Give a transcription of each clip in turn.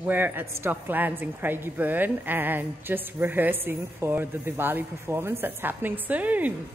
We're at Stocklands in Craigieburn and just rehearsing for the Diwali performance that's happening soon.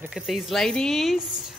Look at these ladies.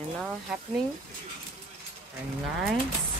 and now happening. Very nice.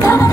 Come.